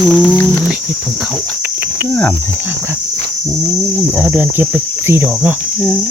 อืมเฮ้ยเห็ดผงเขางามเลยงามครับอุ้ยออเรากเดินเก็บไปสี่ดอกเนาะ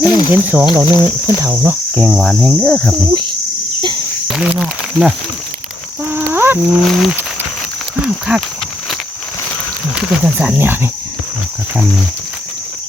ถ้าเราเห็นสองดอกหนึงคนเถาเนาะแกงหวานแห้งเด้อครับนี่นี่เนาะน่ะป๊าดอืมงามคักนี่คือเป็นสันๆเนี่ยนี่ก็ทำนี่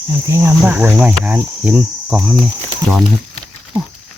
งามเท่งามบ้าอวยไม่หานเห็นกล่องมันนี่จอนครับ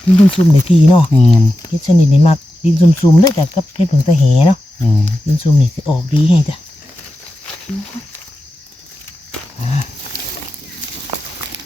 ดินซุ่มๆในพี่เนาะแมนเฮ็ดชนิดนี้มากดินซุ่มๆเลยจ้ะกับเฮ็ดผงตะแหเนาะ แมนดินซุ่มนี่สิออกดีให้จ้ะ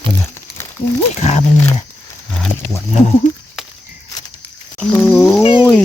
คนละอุ้ยขาเป็นไงล่ะหวานอวดเลยโอ้ย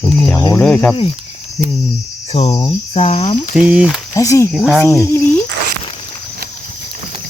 ลูกเจ๋วเลยครับหนึ่งสองสามสี่ใช่สิที่โอ้ข้างสี่นี่ดีดี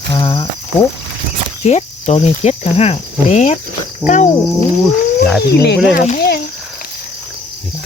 ห้าหกเจ็ดตัวนี้เจ็ดข้างห้างแปดเก้าโอ้ยหลายเป็นหมูไปเลยครับแห้ง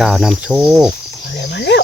ก้าวนำโชค มาแล้วมาแล้ว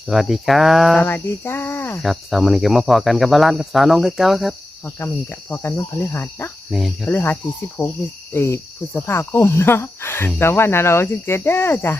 ส วัสดีครัสบวัสดีจ้าครับสาวมันนี้ก็มาพอกันกับบ้านกับสาวน้องคือเก้าครับพอกันมันจะพอกันวันพฤหัสเนาะแมนคพรับฤหัสที่สิบหกเอ่อพฤษภาคมเนาะแม่นแต่วันนั้นเราสิบเจ็ดเด้อจ้ะ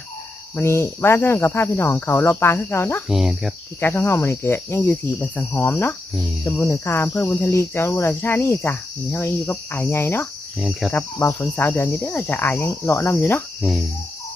วันนี้บ้านเรื่องกับภาพพี่น้องเขาเราปลาคือเก่าเนาะแมนครับที่การท่องเที่ยวมันนี่เกยังอยู่ที่บันสังหอมเนาะแมนตำบลเหนือคามอำเพื่อบุญทลีกจังหวัดอุบลราชธานีจ้ะวันนี้เรายังอยู่กับอายใหญ่เนาะแมนครับกับบ่าวฝนสาวเดือนนี้เด้อจ้ะอายยังเลาะน้ำอยู่เนาะแมน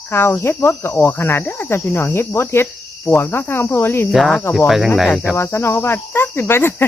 ข้าวเฮ็ดบดก็ออกขนาดเด้อจ้ะพี่น้องเฮ็ดบดเฮ็ด ปวกเนาะทางอำเภอวารีพี่น้องเขาก็บอกนะจ้ะแต่ว่าสนองก็ว่าจักสิไปจังได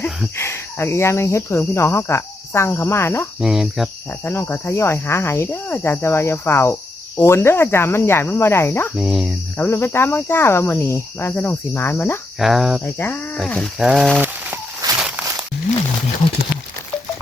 แล้วอีกอย่างหนึงเฮ็ดเพิงพี่น้องเขาก็สั่งเข้ามาเนาะแมนครับแต่สนองก็ทยอยหาให้เด้อจ้ะแต่ว่าอย่าเฝ้าโอนเด้อจ้ะมันใหญ่มันบ่ได้เนาะแมนเราเลยไปตามบ้างจ้าว่ามื้อนี้บ้านสนองสิมานมาเนาะครับไปจ้าไปกันครับอืมเด็กเขากิน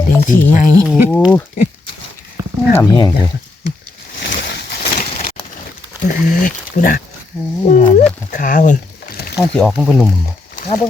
เด็กฉี่ไงโอ้งามแห้งเลยเอ้ยดูนะโอ้งามครับขาเพิ่น ข้างที่ออกมันเป็นหลุมบ่ขาเบิ่ง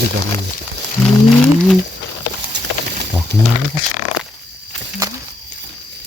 อีกดอกหนึงดอกนี้ครับ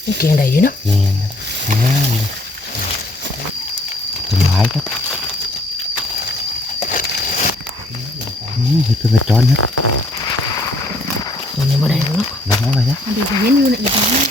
นี่เก่งได้อยู่เนาะแมนครับงามเลยเป็นหลายครับอืมเห็ดเป็นกระจอนครับตัวนี้บ่ได้แล้วเนาะลองเอาไปนะอันนี้จะเห็นอยู่นะอีกแล้วนะ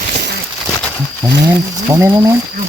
โมเมนโมเมนโมเมนเอา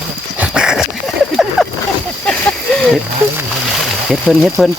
เฮ็ดเฮ็ดเพิ่นเฮ็ดเพิ่น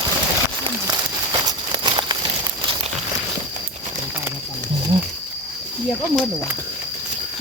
เหยียบก็เมืดหรอวะ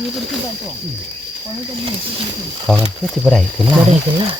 นี่เป็นที่บ้านตัวพอให้จะมีที่ที่ที่ขอกันเพื่อสิบ่ได้ถึงบ่ได้ยกันละ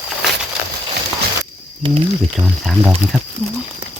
อืมกระจอนสามดอกนะครับ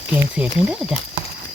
แกงเศษนึงเด้อจ้ะ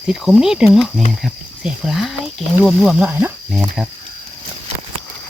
ติดขมนิดหนึ่งเนาะแมนครับเศษหลายแกงรวมๆแล้วอะเนาะแมนครับ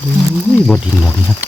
อุ้ยบดดินดอกนี่ครับ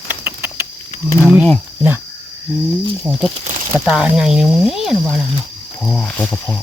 น้ำแห้งน่ะโอ้จะ กระตาไงเนี่ยมึงเนี่ยนะบ้านเนาะพ่อตัวกระเพาะ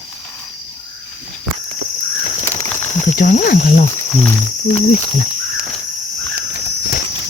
มันก็จอนงามข้างนอกอืมอุ้ยน่ะ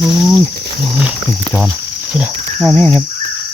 อุ้ยโอ้ยเป็นกระจอนนี่น่ะน้ำแห้งครับ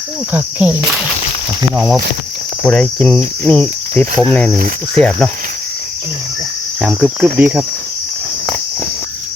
โอ้คักแค่เลยจ้ะเอาพี่น้องว่าผู้ใดกินมีติดผมแน่นี่เสียบเนาะยำกรึบกรึบดีครับ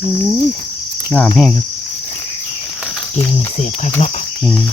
อุ้ยงามแห้งครับเก่งเสพคักเนาะอืม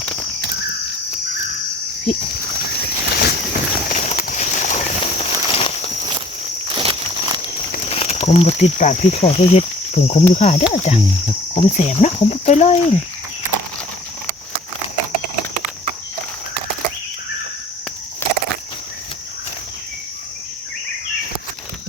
คมบติดปากพี่ขอก็เฮ็ดผึ่งคมอยู่ค่ะเด้อจ้ะนี่ครับคมเสพนะคมไปเลย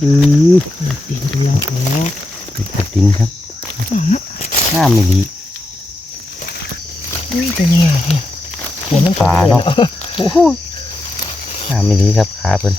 อือเตียนดูแล้วโอ้เป็นตัดดินครับงามไม่ดียเป็นยังไงเนี่ยเขียนน้ำปลาเนาะ โอ้โหงามไม่ดีครับขาเพิ่น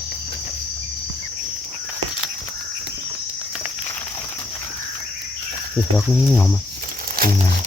อีกดอกนี้เหงามางาม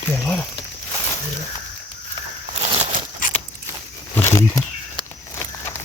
เขียนว่าบดดินครับ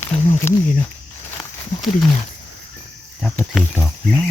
ไอ้น้องก็มีอยู่เนาะมันก็ดึงเนี่ยจับกระถือดอกน้า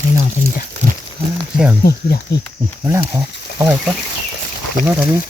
ไอ้น้องเป็นจ้ะเสี่ยวนี่พี่ดอกนี่นี่มาล่างออกเอาไว้ก่อน กินว่าดอกนี้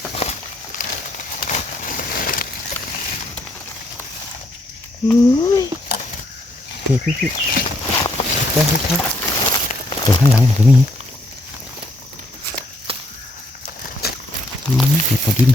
อุ้ยพี่พี่พี่เจ้าเจ้าเจ้าตัวข้างหลังมันก็มีอืมเห็ดปอดิน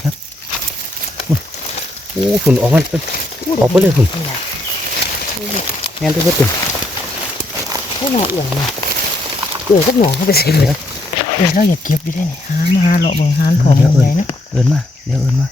ครับอุ้ยโอ้ฝุ่นออกมันออกไปเลยฝุ่นนี่แหละงานตัวก็ตึงให้หนอเอื่อยมาเอื่อยก็หนอเข้าไปใส่เลยเดี๋ยวเราอย่าเก็บอยู่ได้ไหนหามาหาเลาะเบิ่งหานของใหญ่นะเอินมาเดี๋ยวเอินมา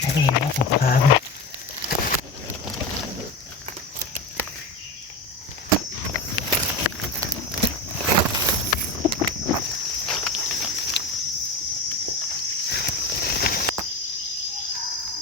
ไม่ได้เห็นว่าผมพาไป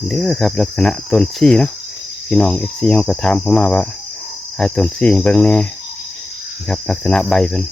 เด้อครับลักษณะต้นชี่เนาะพี่น้องเอฟซีเขาก็ถามเขามาว่าหายต้นชี่ให้เบิ่งแน่นี่ ครับลักษณะใบเพิ่น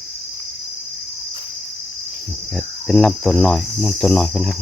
เป็นลำต้นหน่อยมันต้นหน่อยเพิ่นครับ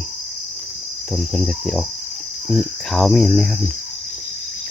ต้นเพิ่นจะสีออกนี่ขาวไม่เห็นไหมครับนี่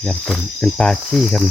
ลำต้นเป็นปลาชี่ครับ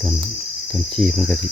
ต้นต้นชีมันก็สิ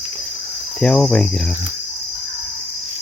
เที่ยวไปสิครับ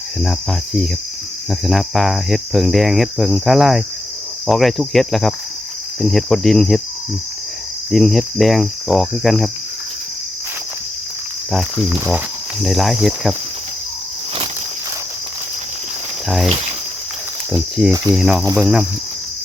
ลักษณะปลาชีครับลักษณะปลาเห็ดเพิงแดงเห็ดเพิงข้าลาย ออกได้ทุกเห็ดแหละครับ เป็นเห็ดปดดินเห็ดดินเห็ดแดงก็ออกคือกันครับปลาชีออกในหลายเห็ดครับทายต้นชีพี่น้องเขาเบิ่งน้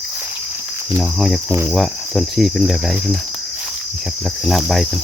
ำพี่น้องเขาอยากหูว่าต้นชีเป็นแบบไรเพิ่นนะนี่ครับ ลักษณะใบเป็น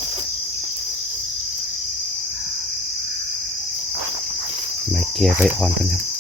ใบเกียใบอ่อนเป็นครับ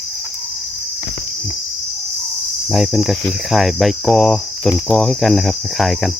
ใบเป็นกระสีข่ายใบกอต้นกอคือกันนะครับคล้ายๆกัน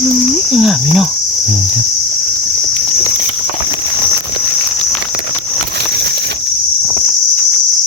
อืมงามเนาะอืมครับ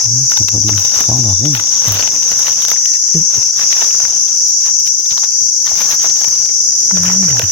อืมเห็ดพอดีสองดอกเลย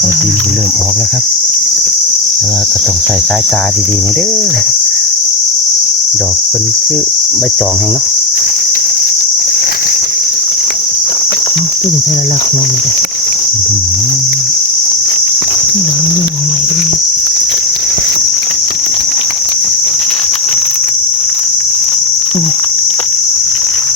พอดีมันเริ่มออกแล้วครับแต่ว่าก็ต้องใส่สายตาดีๆนะเด้อ ดอกเป็นคือใบตองแห้งเนาะตื่นใจลลักเนาะมันจะนี่เราเรื่องใหม่ก็มี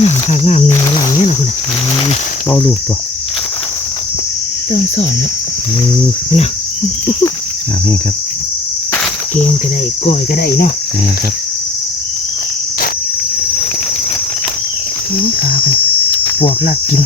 งามค่ะงามเนื้อหลังเนี่ยนะคุณเบาลูกป่ะ เติมสอนเนาะเออนะอ่านี่ครับ เกงก็ได้ก้อยก็ได้เนาะนี่ครับอืมกากันปวกลักกิน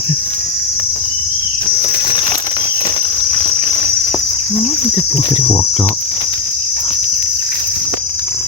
โอ้มันจะปวกจะจปวกเจาะ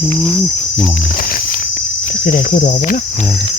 อืมนี่มองเลยถ้าสิได้คู่ดอกบ่เนาะ อะไรครับ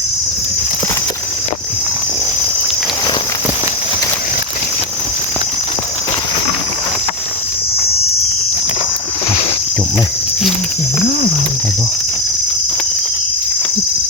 จบเลย อืมเสียงเนาะว่า ไอ้บ่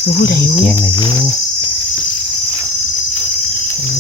โอ้ได้อยู่เกียงไหนอยู่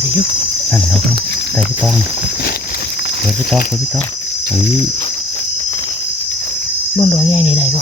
ได้อยู่นั่นเราต้องได้พี่ตองเปิดพี่ตองเปิดพี่ตองเฮ้ยบนดอกใหญ่นี่ได้บ่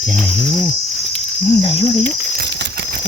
เกียงไหนอยู่อืมได้อยู่ได้อยู่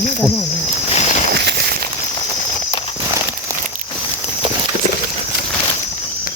นี่ก็ได้อยู่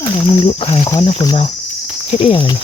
อะไรมันอยู่ข้างคอนนะคุณเบาเฮ็ดเองเลยนี่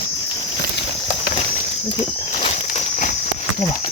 ไม่เฮ็ดได้บ่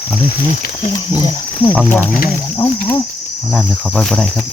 เอาเลยนี่โอ้ยเดี๋ยวนะมือเอาหยังนะได้บ่เอาเอาเอาล่ามเดี๋ยวเขาไปบ่ได้ครับ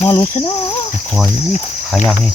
มาลุซะเนาะคอยอู้ขายาวนี่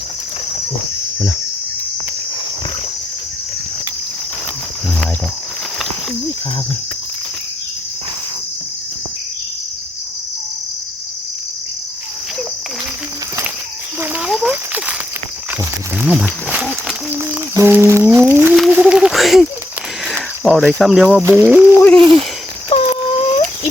โอ้ยนะหลายดอกอุ้ยขาคุณบ่มาบ่บ่โอ้ยดังน้องมันโอ้ยเอาได้คำเดียวว่าบุ้ยอี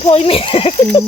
พอยแม่โอ้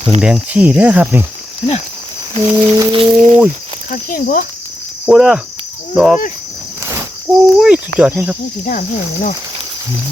เพิ่งแดงชี้เด้อครับนี่น่ะโอ้ยขาเขียนบ่โอ้เด้อดอกโอ้ยสุดยอดแห้งครับมันสีน้ำแห้งเลยเนาะ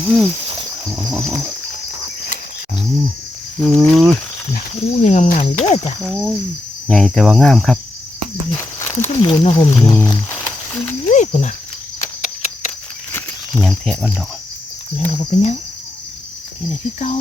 อืมอ๋ออืมอืมน่ะอู้ยังงามๆอยู่เด้อจ้ะโอ้ยใหญ่แต่ว่างามครับมันสมบูรณ์เนาะผมนี่เฮ้ยปุ่นน่ะเหนียงแทะมันดอกยังก็บ่เป็นหยัง นี่แหละคือเก่า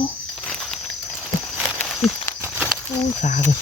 โอ้ยขาคุณ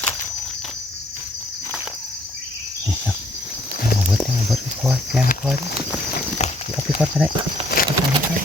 นี่ครับคอยงานคอยเอาไปก่อนก็ได้เอาไปก็ได้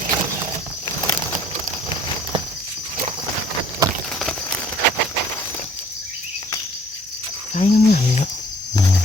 ใช้น้ำเหนื่อยเนาะ อืม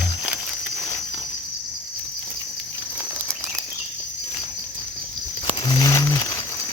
อืม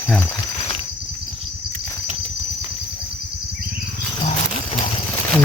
งามครับอื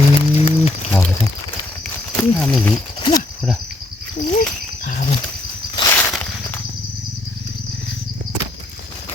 มเอาไปสิงามไม่ดีนะพูดอะ ขาบน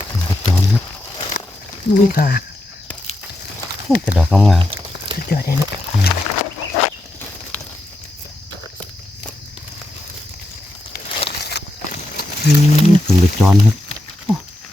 เป็นกระจอมครับ อุ้ยขา แต่ดอกงาม สุดยอดเลยเนาะ ๆอืม อืมเป็นกระจอนครับ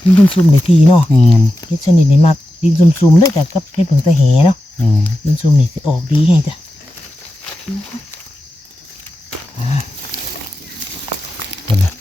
ดินซุ่มๆในทีเนาะแมนเฮ็ดชนิดนี้มักดินซุ่มๆเลยจ้ะกับให้เพิ่งตะแหเนาะอืมดินซุ่มนี่สิออกดีให้จ้ะคนละ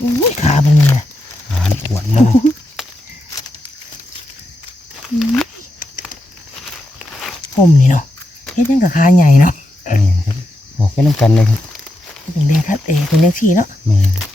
อุ้ยขาเป็นไงล่ะหานอ้วนเลยผมนี่เนาะเฮ็ดยังกับขาใหญ่เนาะแมนครับบอกแค่น้ำกันเลยครับเป็นแดงคัดเอเป็นแดงชี้เนาะแมนน่ะ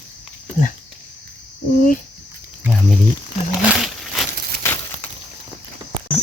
อุ้ยงามไม่ดีมาไหม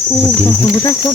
อู้ขอบคุณท่านผู้ชม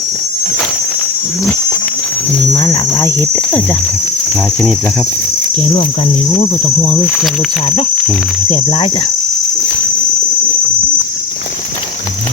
มีมาหลากหลายเห็ดเด้อจ้ะครับหลายชนิดแล้วครับ แกงร่วมกันนี่โอ้ยบ่ต้องห่วงเลยเรื่องรสชาติเนาะอืมแซ่บหลายจ้ะ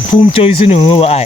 ภูมิใจเสนอว่าไอ้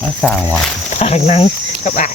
มาสร้างว่ะปากนังกับไอ้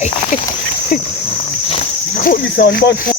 ผู้อีสานบ้านทุ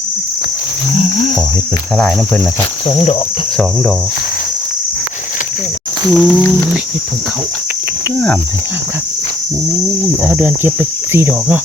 กขอให้เปิดทลายน้ำเพลินนะครับสองดอกสองดอกอู้ยเห็ดผงเขางามเลยงามครับอู้ยออถ้ากเดือนเก็บไปสี่ดอกเนาะ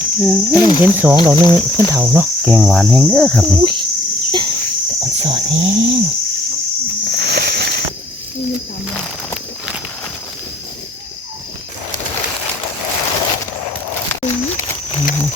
ถ้าต้องเห็นสองดอกหนึงเพิ่นเถาเนาะแกงหวานแห้งเด้อครับนี่อ่อนสอนแห้ง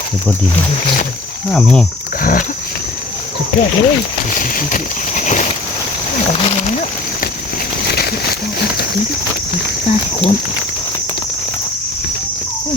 เดี๋ยวบดดินงามแห้งค่ะสุ ดยอดเลยดอกอะไรนะตาคน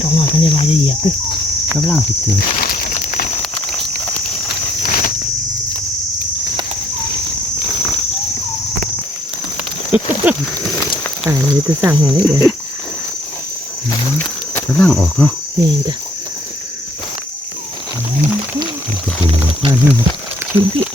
ดอกหน่อยกันเลยมาจะเหยียบด้วยกำลังสิเกิดอ่านี่จะสั่งแหงนี้เดี๋ยวกำลังออกเนาะนี่จ้ะบดดินออกมาแห้งครับ คุณพี่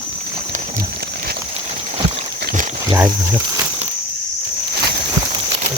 ย้ายไปครับ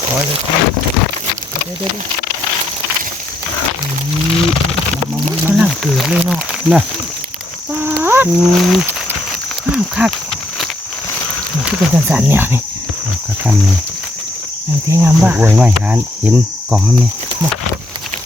ค่อยๆค่อยๆเดี๋ยวเดี๋ยวเดี๋ยวกำลังเกิดเลยเนาะน่ะป๊าดอืมข้ามคักนี่คือเป็นสันๆเนี่ยนี่กระทำนี่มันเที่งามบ้าอวยไม่หานเห็นกล่องนั่นนี่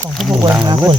กล่องเขาบอกว่าหาคน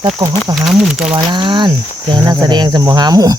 แต่กล่องเขาก็หาหมุมจะวาลานแต่นักแสดงจะบ่หาหมุม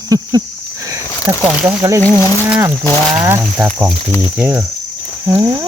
แต่กล่องเจ้าเขาก็เล่นงงามตัวน้ำตากล่องตีเด้อหือ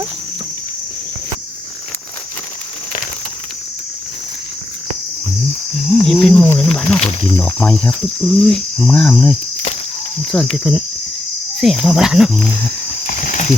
เห็นเป็นหมูเลยนะบ้านเนาะบดดินออกไม้ครับอุ้ยงามเลยส่วนที่เป็นเสียมาบ้านเนาะนี่ครับดิ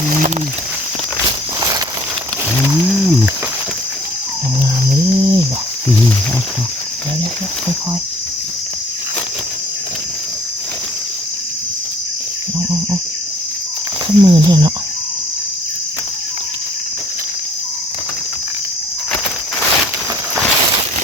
อืมอืม งามๆเลยบอกนี่เอาเอาเดี๋ยวนี้ครับค่อยๆเอาเอาเอาขึ้นมือเนี่ยเนาะ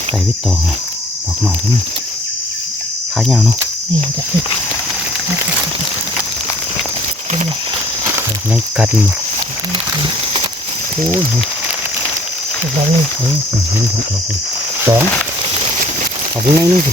ใส่วิตตองดอกหน่อยก็มีขายาวเนาะนี่จะเป็นเป็นไงยังกัดอยู่โอ้ย อีกดอกหนึงเออเห็นผมดอกเลยสองเอาไปไงนี่สิ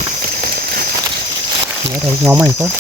เดี๋ยวเราเงาใหม่ก่อน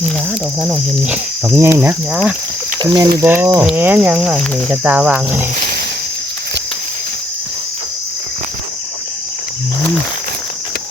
นี่นะดอกนั้นน้องเห็นนี่ดอกไงนะนะแม่นนี่บ่แม่นยังไงเห็นกระตาวางเลย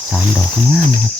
สามดอกงามนะครับ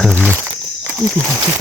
เกินเลยนี่คือของที่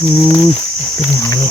อืมเป็นหนาวเลย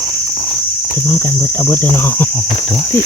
เป็นน้องกันเบิดเอาเบิดเลยเนาะเอาเบิดตัวพี่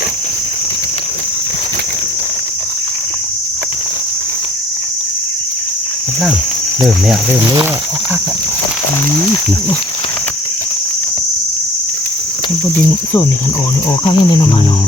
กำลังเริ่มแล้วเริ่มแล้วออกคักอะอืม เห็นบดินส่วนนี้กันออกนี่ออกข้างนี้ในน้ำมันเนาะ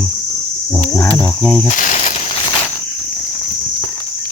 ดอกหนาดอกใหญ่ครับ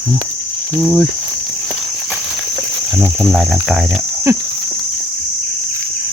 อืมอุ้ยขนมทำลายร่างกายแล้ว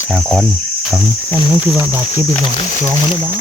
ทางคอนต้องอันนี้คือว่าบาดเจ็บไปหน่อยร้องมาได้บ้าง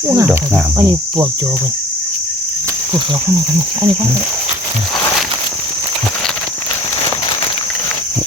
โอ้งามดอกงามอันนี้ปวกโจไปปวกดอกข้างในกันนี่อันนี้ก็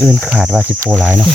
อื่นขาดว่าสิโพหลายเนาะ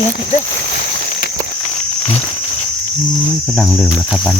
เห็นว่าเดี๋ยวเดี๋ยวอุ้ยกำลังเริ่มแล้วครับบัน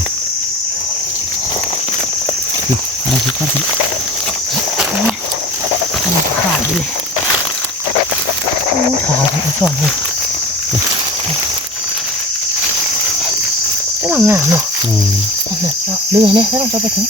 ดูอะไรคือก้อนนี้อันนี้ขาดเลยโอ้ขาดไปส่วนนี้กำลังงามเนาะอืมอันนั้นเนาะเรือเนี่ยถ้าต้องไปถึง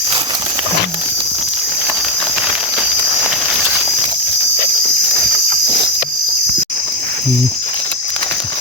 อืม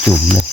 จุ่มเลยอือ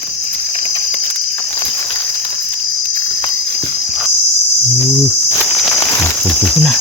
ขอบ คุณคุณคุณน่ะ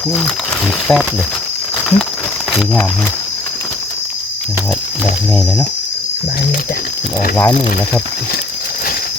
โอ้ยแป๊บเลยสวยงามเลยแต่ว่าแดดแม่เลยเนาะบายเนี่ยจ้ะออกร้ายมือแล้วครับ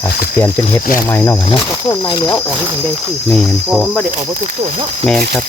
อาจจะเปลี่ยนเป็นเห็ดแนวใหม่เนาะวะเนาะก็คนใหม่แล้วออกที่ถึงได้สิแมนเพพราะอมันไม่ได้ออกมาทุกส่วนเนาะแมนครับ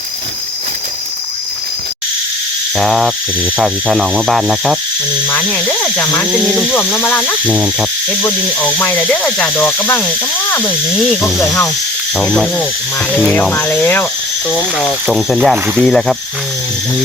ครับสวัสดีพาพี่พาน้องมาบ้านนะครับวันนี้หมาเนี่ยเด้อจ้ะหมาจะมีรวมๆแล้วมาล้านนะแมนครับเฮ็ดบดินออกใหม่แล้วเด้อจ้ะดอกกระบังก็มาเบิ่งนี้ก็เกิดเฮาเราเฮ็ดไม่โงกมาแล้วมาแล้วต้มดอกตรงสัญญาณที่ดีแล้วครับอืมโอ้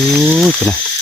ยคุณนะน้ำ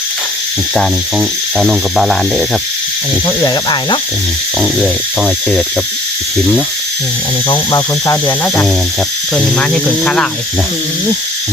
ตาหนึ่งของตาหนงกับบาลานเด้อครับ อันนี้ของเอื่อยกับอายเนาะอืมของเอื่อยของไอเจิดกับอีชิมเนาะอืมอันนี้ของบางคนชาวเดือนนะจ้ะแมนครับเพิ่นนี่มานี่เพิ่นขาหลายนะ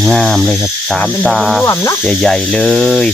งามเลยครับสามเป็นตาเฮ็ดรวมๆเนาะใหญ่ๆเลย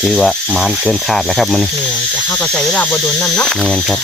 ถือว่ามานเกินขาดแล้วครับมันนี่จะเฮาก็ใช้เวลาบ่โดนนํเนาะแมนครับ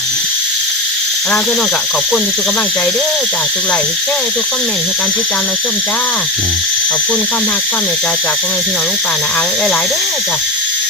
ลาเพื่อนก็ขอบคุณทุกกำลังใจเด้อจ้าทุกไลค์ทุกแชร์ทุกคอมเมนต์ทุกการติดตามและชมจ้าแม่น ขอบคุณความรักความเมตตาจากพ่อแม่พี่น้องลุงป่านะอาหลายๆเด้อจ้ะ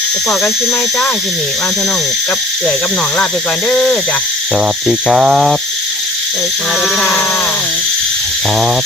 ไปพอกันสิไหมจ้าสินี่วานทน้องกับเอื่อยกับหนองลาไปก่อนเด้อจ้ะสวัสดีครับสวัสดีค่ะครับ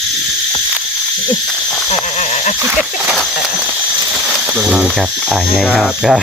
เบื้องหลังนี่ครับอ่าไงครับครับ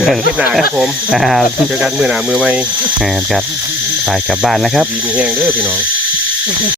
เจอกันคลิปหน้าครับผมครับเจอกันมือหนามือไม่แม่นครับไปกลับบ้านนะครับดีมีแห้งเด้อพี่น้อง